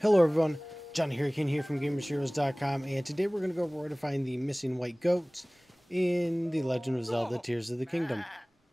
Hello everyone, Johnny Hurricane here from GamersHeroes.com and today we're going to go over where to find the missing white goats in The Legend of Zelda Tears of the Kingdom.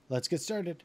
Let's get started.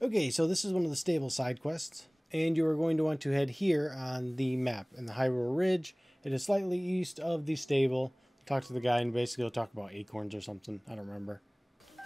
Okay, so this is one of the stable side quests and you are going to want to head here on the map in the Hyrule Ridge. It is slightly east of the stable. Talk to the guy and basically he'll talk about acorns or something, I don't remember.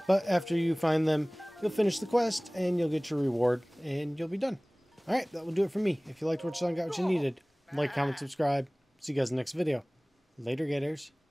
But after you find them, you'll finish the quest and you'll get your reward and you'll be done. Alright, that will do it for me. If you liked what you saw and got what you needed, like, comment, subscribe. See you guys in the next video. Later, Gators.